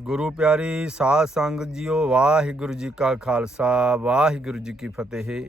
ਗੁਰੂ ਪਿਆਰੀ ਸਾਧ ਸੰਗਤ ਜੀਓ, ਵਾਹਿਗੁਰੂ ਜੀ ਕਾ ਖਾਲਸਾ, ਵਾਹਿਗੁਰੂ ਜੀ ਕੀ ਫਤਿਹ।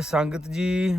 ਸੰਗਤ ਜੀ,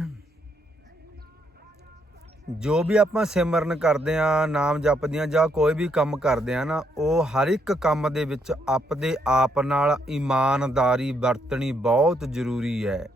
ਜੋ ਵੀ ਆਪਾਂ ਸਿਮਰਨ ਕਰਦੇ ਆ, ਨਾਮ ਜਪਦੇ ਆ ਜਾਂ ਕੋਈ ਵੀ ਕੰਮ ਕਰਦੇ ਆ ਨਾ, ਉਹ ਹਰ ਇੱਕ ਕੰਮ ਦੇ ਵਿੱਚ ਆਪਦੇ ਆਪ ਨਾਲ ਇਮਾਨਦਾਰੀ ਵਰਤਣੀ ਬਹੁਤ ਜ਼ਰੂਰੀ ਹੈ।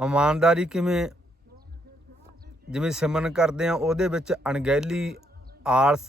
ਇਮਾਨਦਾਰੀ ਕਿਵੇਂ? ਜਿਵੇਂ ਸਿਮਰਨ ਕਰਦੇ ਆ ਉਹਦੇ ਵਿੱਚ ਅਣਗਹਿਲੀ ਆਲਸ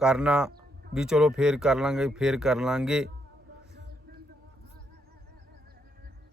ਕਰਨਾ ਵੀ ਚਲੋ ਫੇਰ ਕਰ ਲਾਂਗੇ, ਫੇਰ ਕਰ ਲਾਂਗੇ।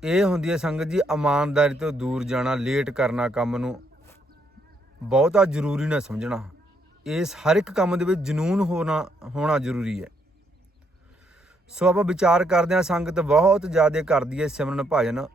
ਇਹ ਹੁੰਦੀ ਹੈ ਸੰਗਤ ਜੀ, ਇਮਾਨਦਾਰੀ ਤੋਂ ਦੂਰ ਜਾਣਾ, ਲੇਟ ਕਰਨਾ ਕੰਮ ਨੂੰ। ਬਹੁਤਾ ਜ਼ਰੂਰੀ ਨਾ ਸਮਝਣਾ। ਇਸ ਹਰ ਇੱਕ ਕੰਮ ਦੇ ਵਿੱਚ ਜਨੂਨ ਹੋਣਾ ਹੋਣਾ ਜ਼ਰੂਰੀ ਹੈ। ਸੋ ਆਪਾਂ ਵਿਚਾਰ ਕਰਦੇ ਹਾਂ, ਸੰਗਤ ਬਹੁਤ ਜ਼ਿਆਦਾ ਕਰਦੀ ਹੈ ਸਿਮਰਨ ਭਜਨ।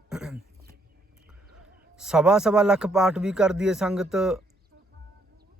ਸਵਾ ਸਵਾ ਲੱਖ ਪਾਠ ਵੀ ਕਰਦੀ ਹੈ ਸੰਗਤ।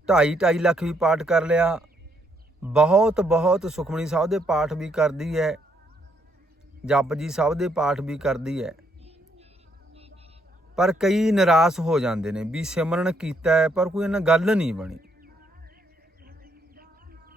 2.5 2.5 ਲੱਖ ਵੀ ਪਾਠ ਕਰ ਲਿਆ। ਬਹੁਤ ਬਹੁਤ ਸੁਖਮਣੀ ਸਾਹਿਬ ਦੇ ਪਾਠ ਵੀ ਕਰਦੀ ਹੈ ਜਪਜੀ ਸਾਹਿਬ ਦੇ ਪਾਠ ਵੀ ਕਰਦੀ ਹੈ ਪਰ ਕਈ ਨਿਰਾਸ਼ ਹੋ ਜਾਂਦੇ ਨੇ ਵੀ ਸਿਮਰਨ ਕੀਤਾ ਹੈ ਪਰ ਕੋਈ ਇਹਨਾਂ ਗੱਲ ਨਹੀਂ ਬਣੀ।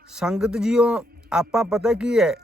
ਸੰਗਤ ਜੀਓ, ਆਪਾਂ ਪਤਾ ਕੀ ਹੈ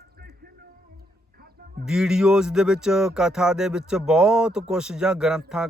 ਵੀਡੀਓਜ਼ ਦੇ ਵਿੱਚ, ਕਥਾ ਦੇ ਵਿੱਚ ਬਹੁਤ ਕੁਝ ਜਾਂ ਗ੍ਰੰਥਾਂ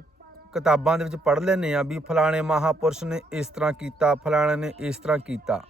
ਕਿਤਾਬਾਂ ਦੇ ਵਿੱਚ ਪੜ੍ਹ ਲੈਨੇ ਆ ਵੀ ਫਲਾਣੇ ਮਹਾਪੁਰਸ਼ ਨੇ ਇਸ ਤਰ੍ਹਾਂ ਕੀਤਾ, ਫਲਾਣੇ ਨੇ ਇਸ ਤਰ੍ਹਾਂ ਕੀਤਾ।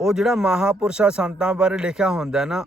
ਉਹ ਜਿਹੜਾ ਮਹਾਪੁਰਸ਼ਾ ਸੰਤਾਂ ਬਾਰੇ ਲਿਖਿਆ ਹੁੰਦਾ ਨਾ,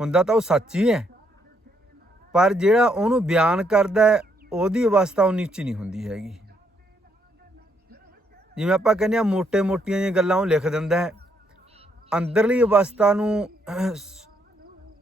ਹੁੰਦਾ ਤਾਂ ਉਹ ਸੱਚ ਹੀ ਹੈ। ਪਰ ਜਿਹੜਾ ਉਹਨੂੰ ਬਿਆਨ ਕਰਦਾ ਉਹਦੀ ਅਵਸਥਾ ਉਹ ਨੀਚੀ ਨਹੀਂ ਹੁੰਦੀ ਹੈਗੀ। ਜਿਵੇਂ ਆਪਾਂ ਕਹਿੰਦੇ ਆ ਮੋٹے ਮੋਟੀਆਂ ਜਿਹੀਆਂ ਗੱਲਾਂ ਉਹ ਲਿਖ ਦਿੰਦਾ ਹੈ। ਅੰਦਰਲੀ ਅਵਸਥਾ ਨੂੰ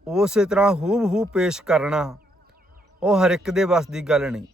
ਉਸੇ ਤਰ੍ਹਾਂ ਹੂਬ ਹੂ ਪੇਸ਼ ਕਰਨਾ, ਉਹ ਹਰ ਇੱਕ ਦੇ ਵੱਸ ਦੀ ਗੱਲ ਨਹੀਂ।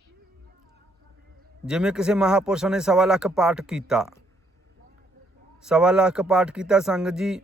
ਜਿਵੇਂ ਕਿਸੇ ਮਹਾਪੁਰਸ਼ ਨੇ ਸਵਾ ਲੱਖ ਪਾਠ ਕੀਤਾ। ਸਵਾ ਲੱਖ ਪਾਠ ਕੀਤਾ ਸੰਗਤ ਜੀ।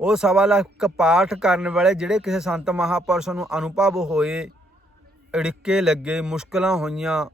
ਉਹ ਸਵਾ ਲੱਖ ਪਾਠ ਕਰਨ ਵਾਲੇ ਜਿਹੜੇ ਕਿਸੇ ਸੰਤ ਮਹਾਪੁਰਸ਼ ਨੂੰ ਅਨੁਭਵ ਹੋਏ ਅੜਿੱਕੇ ਲੱਗੇ, ਮੁਸ਼ਕਲਾਂ ਹੋਈਆਂ,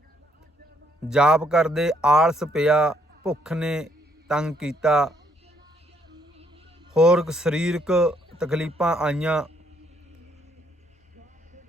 ਜਾਪ ਕਰਦੇ, ਆਲਸ ਪਿਆ, ਭੁੱਖ ਨੇ ਤੰਗ ਕੀਤਾ, ਹੋਰ ਸਰੀਰਕ ਤਕਲੀਫਾਂ ਆਈਆਂ,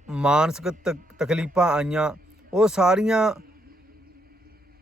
ਮਾਨਸਿਕ ਤਕ- ਤਕਲੀਫਾਂ ਆਈਆਂ, ਉਹ ਸਾਰੀਆਂ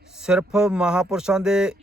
ਸਿਰਫ ਮਹਾਪੁਰਸ਼ਾਂ ਦੇ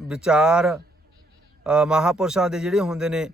ਵਿਚਾਰ ਅ, ਮਹਾਪੁਰਸ਼ਾਂ ਦੇ ਜਿਹੜੇ ਹੁੰਦੇ ਨੇ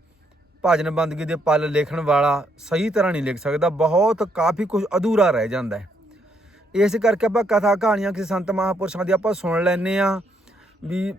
ਭਜਨ ਬੰਦਗੀ ਦੇ ਪਲ ਲਿਖਣ ਵਾਲਾ ਸਹੀ ਤਰ੍ਹਾਂ ਨਹੀਂ ਲਿਖ ਸਕਦਾ ਬਹੁਤ ਕਾਫੀ ਕੁਝ ਅਧੂਰਾ ਰਹਿ ਜਾਂਦਾ ਹੈ। ਇਸ ਕਰਕੇ ਆਪਾਂ ਕਥਾ ਕਹਾਣੀਆਂ ਕਿਸੇ ਸੰਤ ਮਹਾਪੁਰਸ਼ਾਂ ਦੀ ਆਪਾਂ ਸੁਣ ਲੈਨੇ ਆ ਵੀ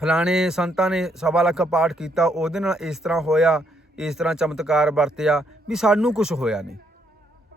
ਫਲਾਣੇ ਸੰਤਾਂ ਨੇ ਸਵਾ ਲੱਖ ਪਾਠ ਕੀਤਾ ਉਹਦੇ ਨਾਲ ਇਸ ਤਰ੍ਹਾਂ ਹੋਇਆ ਇਸ ਤਰ੍ਹਾਂ ਚਮਤਕਾਰ ਵਰਤਿਆ ਵੀ ਸਾਨੂੰ ਕੁਝ ਹੋਇਆ ਨਹੀਂ।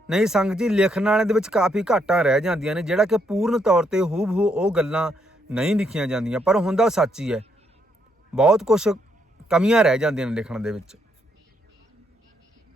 ਨਹੀਂ ਸੰਗਤ ਜੀ, ਲਿਖਣ ਵਾਲਿਆਂ ਦੇ ਵਿੱਚ ਕਾਫੀ ਘਾਟਾਂ ਰਹਿ ਜਾਂਦੀਆਂ ਨੇ, ਜਿਹੜਾ ਕਿ ਪੂਰਨ ਤੌਰ ਤੇ ਹੂਬਹੂ ਉਹ ਗੱਲਾਂ ਨਹੀਂ ਲਿਖੀਆਂ ਜਾਂਦੀਆਂ, ਪਰ ਹੁੰਦਾ ਸੱਚ ਹੀ ਹੈ। ਬਹੁਤ ਕੁਝ ਕਮੀਆਂ ਰਹਿ ਜਾਂਦੀਆਂ ਨੇ ਲਿਖਣ ਦੇ ਵਿੱਚ।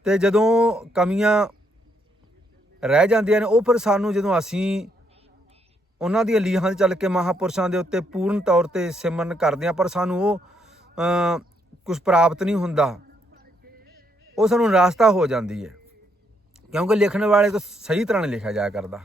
ਤੇ ਜਦੋਂ ਕਮੀਆਂ ਰਹਿ ਜਾਂਦੀਆਂ ਨੇ, ਉਹ ਫਿਰ ਸਾਨੂੰ ਜਦੋਂ ਅਸੀਂ ਉਹਨਾਂ ਦੀਆਂ ਲੀਹਾਂ 'ਤੇ ਚੱਲ ਕੇ ਮਹਾਪੁਰਸ਼ਾਂ ਦੇ ਉੱਤੇ ਪੂਰਨ ਤੌਰ ਤੇ ਸਿਮਰਨ ਕਰਦੇ ਆ ਪਰ ਸਾਨੂੰ ਉਹ ਕੁਝ ਪ੍ਰਾਪਤ ਨਹੀਂ ਹੁੰਦਾ, ਉਹ ਸਾਨੂੰ ਰਾਸਤਾ ਹੋ ਜਾਂਦੀ ਹੈ। ਕਿਉਂਕਿ ਲਿਖਣ ਵਾਲੇ ਤੋਂ ਸਹੀ ਤਰ੍ਹਾਂ ਨਹੀਂ ਲਿਖਿਆ ਜਾਇਆ ਕਰਦਾ।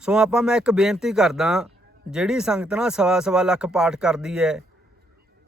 ਸੋ ਆਪਾਂ ਮੈਂ ਇੱਕ ਬੇਨਤੀ ਕਰਦਾ, ਜਿਹੜੀ ਸੰਗਤ ਨਾ ਸਵਾ ਸਵਾ ਲੱਖ ਪਾਠ ਕਰਦੀ ਹੈ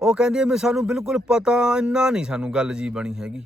ਉਹ ਕਹਿੰਦੀ ਹੈ ਵੀ ਸਾਨੂੰ ਬਿਲਕੁਲ ਪਤਾ ਇੰਨਾ ਨਹੀਂ ਸਾਨੂੰ ਗੱਲ ਜੀ ਬਣੀ ਹੈਗੀ।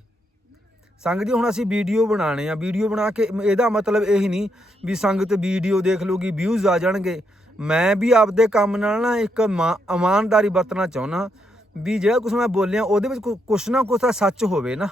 ਸੰਗਤ ਜੀ, ਹੁਣ ਅਸੀਂ ਵੀਡੀਓ ਬਣਾਣੇ ਆ। ਵੀਡੀਓ ਬਣਾ ਕੇ ਇਹਦਾ ਮਤਲਬ ਇਹ ਨਹੀਂ ਵੀ ਸੰਗਤ ਵੀਡੀਓ ਦੇਖ ਲੂਗੀ ਵਿਊਜ਼ ਆ ਜਾਣਗੇ। ਮੈਂ ਵੀ ਆਪਦੇ ਕੰਮ ਨਾਲ ਨਾ ਇੱਕ ਮਾ- ਇਮਾਨਦਾਰੀ ਵਰਤਣਾ ਚਾਹੁੰਦਾ ਵੀ ਜਿਹੜਾ ਕੁਝ ਮੈਂ ਬੋਲਿਆ, ਉਹਦੇ ਵਿੱਚ ਕੁ- ਕੁਛ ਨਾ ਕੁਛ ਤਾਂ ਸੱਚ ਹੋਵੇ ਨਾ।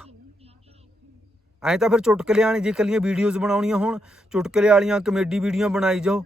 ਐਂ ਤਾਂ ਫਿਰ ਚੁਟਕਲਿਆਂ ਨੇ ਜੇ ਕੱਲੀਆਂ ਵੀਡੀਓਜ਼ ਬਣਾਉਣੀਆਂ ਹੋਣ, ਚੁਟਕਲੇ ਵਾਲੀਆਂ ਕਮੇਡੀ ਵੀਡੀਓ ਬਣਾਈ ਜਾਓ।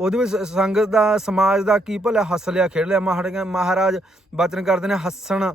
ਉਹਦੇ ਵਿੱਚ ਸੰਗਤ ਦਾ, ਸਮਾਜ ਦਾ ਕੀ ਭਲਾ ਹੱਸ ਲਿਆ, ਖੇਡ ਲਿਆ। ਮਹਾਰਾਜ ਮਹਾਰਾਜ ਬਚਨ ਕਰਦੇ ਨੇ, ਹੱਸਣ,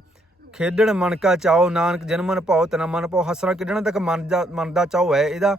ਖੇਡਣ ਮਨ ਕਾ ਚਾਓ, ਨਾਨਕ ਜਨਮਨ ਪਾਓ ਤਨਾ ਮਨ ਪਾਓ ਹੱਸਣਾ ਖੇਡਣਾ ਤੱਕ ਮਨ ਦਾ ਮਨ ਦਾ ਚਾਓ ਹੈ। ਇਹਦਾ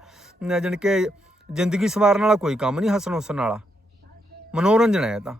ਜਾਣੀ ਕਿ ਜ਼ਿੰਦਗੀ ਸਵਾਰਨ ਵਾਲਾ ਕੋਈ ਕੰਮ ਨਹੀਂ ਹੱਸਣ ਹੁਸਣ ਵਾਲਾ। ਮਨੋਰੰਜਨ ਹੈ ਇਹ ਤਾਂ।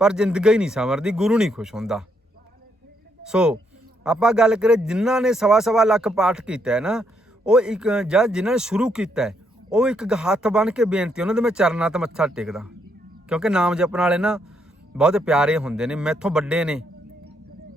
ਪਰ ਜ਼ਿੰਦਗੀ ਹੀ ਨਹੀਂ ਸੰਵਰਦੀ, ਗੁਰੂ ਨਹੀਂ ਖੁਸ਼ ਹੁੰਦਾ। ਸੋ ਆਪਾਂ ਗੱਲ ਕਰੇ ਜਿਨ੍ਹਾਂ ਨੇ ਸਵਾ ਸਵਾ ਲੱਖ ਪਾਠ ਕੀਤਾ ਹੈ ਨਾ, ਉਹ ਇੱਕ ਜਾਂ ਜਿਨ੍ਹਾਂ ਨੇ ਸ਼ੁਰੂ ਕੀਤਾ ਹੈ, ਉਹ ਇੱਕ ਹੱਥ ਬਣ ਕੇ ਬੇਨਤੀ ਉਹਨਾਂ ਦੇ ਮੈਂ ਚਰਨਾਂ ਤੇ ਮੱਥਾ ਟੇਕਦਾ। ਕਿਉਂਕਿ ਨਾਮ ਜਪਣ ਵਾਲੇ ਨਾ ਬਹੁਤ ਪਿਆਰੇ ਹੁੰਦੇ ਨੇ, ਮੈਥੋਂ ਵੱਡੇ ਨੇ।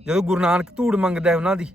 ਜਦੋਂ ਗੁਰੂ ਨਾਨਕ ਧੂੜ ਮੰਗਦਾ ਉਹਨਾਂ ਦੀ।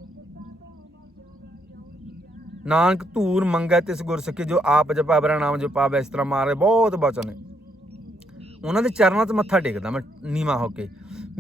ਨਾਨਕ ਧੂੜ ਮੰਗੈ ਤਿਸ ਗੁਰ ਸਿੱਖੇ, ਜੋ ਆਪ ਜਪਾ ਨਾਮ ਜਪਾਵੇ, ਇਸ ਤਰ੍ਹਾਂ ਮਾਰੇ ਬਹੁਤ ਬਚਨ ਨੇ। ਉਹਨਾਂ ਦੇ ਚਰਨਾਂ 'ਚ ਮੱਥਾ ਟੇਕਦਾ ਮੈਂ ਨੀਵਾ ਹੋ ਕੇ।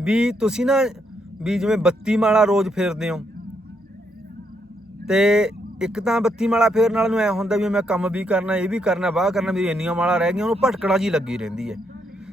ਵੀ ਤੁਸੀਂ ਨਾ ਵੀ ਜਿਵੇਂ ਬੱਤੀ ਮਾਲਾ ਰੋਜ਼ ਫੇਰਦੇ ਹੋ। ਤੇ ਇੱਕ ਤਾਂ ਬੱਤੀ ਮਾਲਾ ਫੇਰਨ ਨਾਲ ਨੂੰ ਐ ਹੁੰਦਾ ਵੀ ਮੈਂ ਕੰਮ ਵੀ ਕਰਨਾ, ਇਹ ਵੀ ਕਰਨਾ, ਵਾਹ ਕਰਨਾ, ਮੇਰੀ ਇੰਨੀਆਂ ਮਾਲਾ ਰਹਿ ਗਈਆਂ, ਉਹਨੂੰ ਭਟਕਣਾ ਜੀ ਲੱਗੀ ਰਹਿੰਦੀ ਹੈ।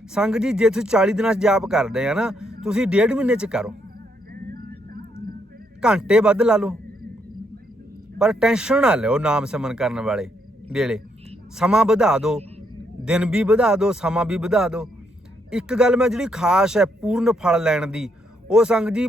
ਸੰਗ ਜੀ, ਜੇ ਤੁਸੀਂ 40 ਦਿਨਾਂ 'ਚ ਜਾਪ ਕਰਦੇ ਆ ਨਾ, ਤੁਸੀਂ ਡੇਢ ਮਹੀਨੇ 'ਚ ਕਰੋ। ਘੰਟੇ ਵੱਧ ਲਾ ਲਓ। ਪਰ ਟੈਨਸ਼ਨ ਨਾ ਲਿਓ ਨਾਮ ਸਿਮਰਨ ਕਰਨ ਵਾਲੇ ਵੇਲੇ। ਸਮਾਂ ਵਧਾ ਦਿਓ ਦਿਨ ਵੀ ਵਧਾ ਦਿਓ ਸਮਾਂ ਵੀ ਵਧਾ ਦਿਓ ਇੱਕ ਗੱਲ ਮੈਂ ਜਿਹੜੀ ਖਾਸ ਹੈ, ਪੂਰਨ ਫਲ ਲੈਣ ਦੀ ਉਹ ਸੰਗ ਜੀ,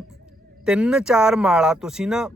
ਤਿੰਨ ਚਾਰ ਮਾਲਾ ਤੁਸੀਂ ਨਾ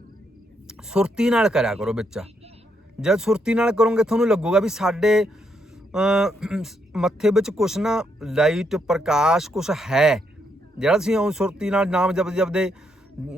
ਸੁਰਤੀ ਨਾਲ ਕਰਿਆ ਕਰੋ ਵਿੱਚ। ਜਦ ਸੁਰਤੀ ਨਾਲ ਕਰੋਗੇ, ਤੁਹਾਨੂੰ ਲੱਗੂਗਾ ਵੀ ਸਾਡੇ ਮੱਥੇ ਵਿੱਚ ਕੁਛ ਨਾ ਲਾਈਟ ਪ੍ਰਕਾਸ਼ ਕੁਛ ਹੈ। ਜਿਹੜਾ ਤੁਸੀਂ ਉਹ ਸੁਰਤੀ ਨਾਲ ਨਾਮ ਜਪਦੇ ਜਪਦੇ,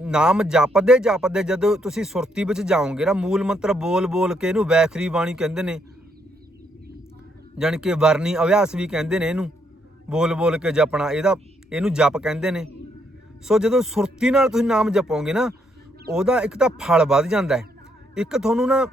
ਨਾਮ ਜਪਦੇ ਜਪਦੇ, ਜਦੋਂ ਤੁਸੀਂ ਸੁਰਤੀ ਵਿੱਚ ਜਾਓਗੇ ਨਾ, ਮੂਲ ਮੰਤਰ ਬੋਲ ਬੋਲ ਕੇ ਇਹਨੂੰ ਵੈਖਰੀ ਬਾਣੀ ਕਹਿੰਦੇ ਨੇ। ਜਾਣੀ ਕਿ ਵਰਨੀ ਅਭਿਆਸ ਵੀ ਕਹਿੰਦੇ ਨੇ ਇਹਨੂੰ। ਬੋਲ ਬੋਲ ਕੇ ਜਪਣਾ, ਇਹਦਾ ਇਹਨੂੰ ਜਪ ਕਹਿੰਦੇ ਨੇ। ਸੋ ਜਦੋਂ ਸੁਰਤੀ ਨਾਲ ਤੁਸੀਂ ਨਾਮ ਜਪੋਗੇ ਨਾ, ਉਹਦਾ ਇੱਕ ਤਾਂ ਫਲ ਵੱਧ ਜਾਂਦਾ ਹੈ। ਇੱਕ ਤੁਹਾਨੂੰ ਨਾ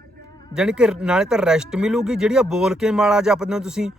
ਜਾਨੀ ਕਿ ਨਾਲੇ ਤਾਂ ਰੈਸਟ ਮਿਲੂਗੀ, ਜਿਹੜੀ ਆ ਬੋਲ ਕੇ ਮਾਲਾ ਜਪਦੇ ਹੋ ਤੁਸੀਂ,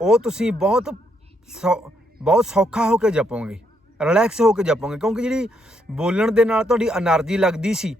ਉਹ ਤੁਸੀਂ ਬਹੁਤ ਬਹੁਤ ਸੌਖਾ ਹੋ ਕੇ ਜਪੋਗੇ ਰਿਲੈਕਸ ਹੋ ਕੇ ਜਪੋਗੇ, ਕਿਉਂਕਿ ਜਿਹੜੀ ਬੋਲਣ ਦੇ ਨਾਲ ਤੁਹਾਡੀ એનર્ਜੀ ਲੱਗਦੀ ਸੀ,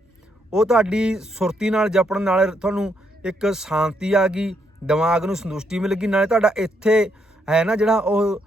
ਉਹ ਤੁਹਾਡੀ ਸੁਰਤੀ ਨਾਲ ਜਪਣ ਨਾਲ ਤੁਹਾਨੂੰ ਇੱਕ ਸ਼ਾਂਤੀ ਆ ਗਈ, ਦਿਮਾਗ ਨੂੰ ਸੰਤੁਸ਼ਟੀ ਮਿਲ ਗਈ, ਨਾਲੇ ਤੁਹਾਡਾ ਇੱਥੇ ਹੈ ਨਾ ਜਿਹੜਾ ਉਹ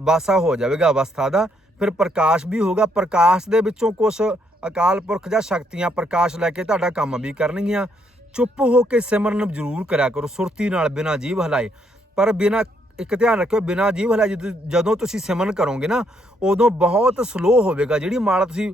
ਬਾਸਾ ਹੋ ਜਾਵੇਗਾ ਅਵਸਥਾ ਦਾ ਫਿਰ ਪ੍ਰਕਾਸ਼ ਵੀ ਹੋਗਾ ਪ੍ਰਕਾਸ਼ ਦੇ ਵਿੱਚੋਂ ਕੁਝ ਅਕਾਲ ਪੁਰਖ ਜਾਂ ਸ਼ਕਤੀਆਂ ਪ੍ਰਕਾਸ਼ ਲੈ ਕੇ ਤੁਹਾਡਾ ਕੰਮ ਵੀ ਕਰਨਗੀਆਂ। ਚੁੱਪ ਹੋ ਕੇ ਸਿਮਰਨ ਜ਼ਰੂਰ ਕਰਿਆ ਕਰੋ, ਸੁਰਤੀ ਨਾਲ ਬਿਨਾਂ ਜੀਭ ਹਲਾਏ। ਪਰ ਬਿਨਾਂ, ਇੱਕ ਧਿਆਨ ਰੱਖਿਓ, ਬਿਨਾਂ ਜੀਭ ਹਲਾਏ ਜਦੋਂ- ਜਦੋਂ ਤੁਸੀਂ ਸਿਮਰਨ ਕਰੋਗੇ ਨਾ, ਉਦੋਂ ਬਹੁਤ ਸਲੋ ਹੋਵੇਗਾ। ਜਿਹੜੀ ਮਾਲਾ ਤੁਸੀਂ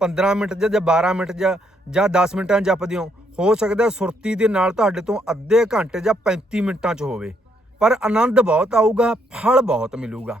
15 ਮਿੰਟ ਜਾਂ ਜਾਂ 12 ਮਿੰਟ ਜਾਂ ਜਾਂ 10 ਮਿੰਟਾਂ ਜਪਦੇ ਹੋ ਹੋ ਸਕਦਾ ਸੁਰਤੀ ਦੇ ਨਾਲ ਤੁਹਾਡੇ ਤੋਂ ਅੱਧੇ ਘੰਟੇ ਜਾਂ 35 ਮਿੰਟਾਂ 'ਚ ਹੋਵੇ। ਪਰ ਆਨੰਦ ਬਹੁਤ ਆਊਗਾ, ਫਲ ਬਹੁਤ ਮਿਲੂਗਾ।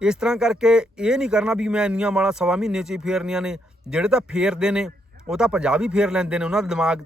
ਇਸ ਤਰ੍ਹਾਂ ਕਰਕੇ ਇਹ ਨਹੀਂ ਕਰਨਾ ਵੀ ਮੈਂ ਇੰਨੀਆਂ ਮਾਲਾ ਸਵਾ ਮਹੀਨੇ 'ਚ ਹੀ ਫੇਰਨੀਆਂ ਨੇ, ਜਿਹੜੇ ਤਾਂ ਫੇਰਦੇ ਨੇ, ਉਹ ਤਾਂ ਪੰਜਾਬ ਹੀ ਫੇਰ ਲੈਂਦੇ ਨੇ, ਉਹਨਾਂ ਦਾ ਦਿਮਾਗ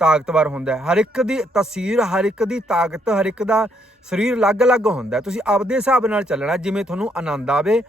ਤਾਕਤਵਰ ਹੁੰਦਾ ਹੈ। ਹਰ ਇੱਕ ਦੀ ਤਸਵੀਰ ਹਰ ਇੱਕ ਦੀ ਤਾਕਤ, ਹਰ ਇੱਕ ਦਾ ਸਰੀਰ ਅਲੱਗ-ਅਲੱਗ ਹੁੰਦਾ ਤੁਸੀਂ ਆਪਦੇ ਹਿਸਾਬ ਨਾਲ ਚੱਲਣਾ, ਜਿਵੇਂ ਤੁਹਾਨੂੰ ਆਨੰਦ ਆਵੇ,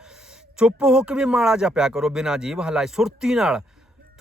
ਚੁੱਪ ਹੋ ਕੇ ਵੀ ਮਾਲਾ ਜਪਿਆ ਕਰੋ ਬਿਨਾਂ ਜੀਵ ਹਲਾਏ, ਸੁਰਤੀ ਨਾਲ।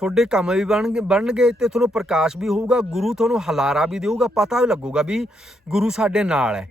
ਤੁਹਾਡੇ ਕੰਮ ਵੀ ਬਣਨਗੇ ਬਣਨਗੇ ਤੇ ਤੁਹਾਨੂੰ ਪ੍ਰਕਾਸ਼ ਵੀ ਹੋਊਗਾ, ਗੁਰੂ ਤੁਹਾਨੂੰ ਹਲਾਰਾ ਵੀ ਦੇਊਗਾ, ਪਤਾ ਵੀ ਲੱਗੂਗਾ ਵੀ ਗੁਰੂ ਸਾਡੇ ਨਾਲ ਹੈ।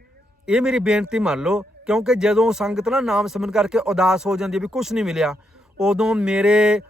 ਇਹ ਮੇਰੀ ਬੇਨਤੀ ਮੰਨ ਲਓ ਕਿਉਂਕਿ ਜਦੋਂ ਸੰਗਤ ਨਾ ਨਾਮ ਸਿਮਰਨ ਕਰਕੇ ਉਦਾਸ ਹੋ ਜਾਂਦੀ ਹੈ ਵੀ ਕੁਝ ਨਹੀਂ ਮਿਲਿਆ, ਉਦੋਂ ਮੇਰੇ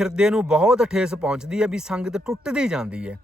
ਹਿਰਦੇ ਨੂੰ ਬਹੁਤ ਠੇਸ ਪਹੁੰਚਦੀ ਹੈ ਵੀ ਸੰਗਤ ਟੁੱਟਦੀ ਜਾਂਦੀ ਹੈ।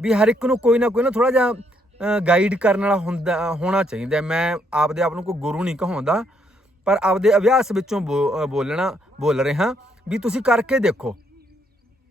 ਵੀ ਹਰ ਇੱਕ ਨੂੰ ਕੋਈ ਨਾ ਕੋਈ ਨਾ ਥੋੜਾ ਜਿਹਾ ਗਾਈਡ ਕਰਨ ਵਾਲਾ ਹੁੰਦਾ, ਹੋਣਾ ਚਾਹੀਦਾ ਮੈਂ ਆਪਦੇ ਆਪ ਨੂੰ ਕੋਈ ਗੁਰੂ ਨਹੀਂ ਕਹਾਉਂਦਾ, ਪਰ ਆਪਦੇ ਅਭਿਆਸ ਵਿੱਚੋਂ ਬੋ- ਬੋਲਣਾ, ਬੋਲ ਰਿਹਾ ਵੀ ਤੁਸੀਂ ਕਰਕੇ ਦੇਖੋ।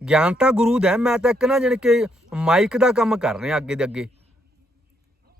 ਗਿਆਨ ਤਾਂ ਗੁਰੂ ਦਾ ਮੈਂ ਤਾਂ ਇੱਕ ਨਾ ਜਾਣੀ ਕਿ ਮਾਈਕ ਦਾ ਕੰਮ ਕਰ ਰਿਹਾ ਅੱਗੇ ਦੇ ਅੱਗੇ।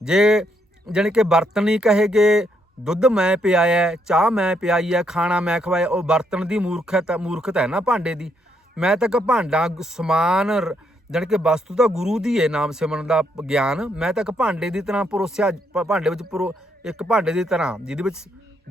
ਜੇ ਜਾਣੀ ਕਿ ਬਰਤਨ ਨਹੀਂ ਕਹੇਗੇ ਦੁੱਧ ਮੈਂ ਪਿਆਇਆ ਹੈ, ਚਾਹ ਮੈਂ ਪਿਆਈ ਹੈ ਖਾਣਾ ਮੈਂ ਖਵਾਇਆ ਉਹ ਬਰਤਨ ਦੀ ਮੂਰਖਤਾ ਮੂਰਖਤਾ ਹੈ ਨਾ ਭਾਂਡੇ ਦੀ। ਮੈਂ ਤਾਂ ਇੱਕ ਭਾਂਡਾ ਸਮਾਨ ਰ- ਜਾਣੀ ਕਿ ਵਸਤੂ ਤਾਂ ਗੁਰੂ ਦੀ ਹੈ ਨਾਮ ਸਿਮਰਨ ਦਾ ਗਿਆਨ। ਮੈਂ ਤਾਂ ਇੱਕ ਭਾਂਡੇ ਦੀ ਤਰ੍ਹਾਂ ਪਰੋਸਿਆ ਭਾਂਡੇ ਵਿੱਚ ਪਰੋ ਇੱਕ ਭਾਂਡੇ ਦੀ ਤਰ੍ਹਾਂ ਜਿਹਦੇ ਵਿੱਚ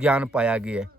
ਗਿਆਨ ਪਾਇਆ ਗਿਆ ਹੈ।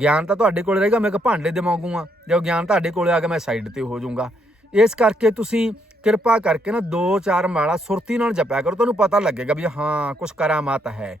ਗਿਆਨ ਤਾਂ ਤੁਹਾਡੇ ਕੋਲ ਰਹੇਗਾ ਮੈਂ ਇੱਕ ਭਾਂਡੇ ਦੇ ਮੰਗੂਗਾ ਜੇ ਗਿਆਨ ਤੁਹਾਡੇ ਕੋਲ ਆ ਗਿਆ ਮੈਂ ਸਾਈਡ ਤੇ ਹੋ ਜਾਊਂਗਾ। ਇਸ ਕਰਕੇ ਤੁਸੀਂ ਕਿਰਪਾ ਕਰਕੇ ਨਾ ਦੋ ਚਾਰ ਮਾਲਾ ਸੁਰਤੀ ਨਾਲ ਜਪਿਆ ਕਰੋ ਤੁਹਾਨੂੰ ਪਤਾ ਲੱਗੇਗਾ ਵੀ ਹਾਂ ਕੁਝ ਕਰਾਮਾਤ ਹੈ।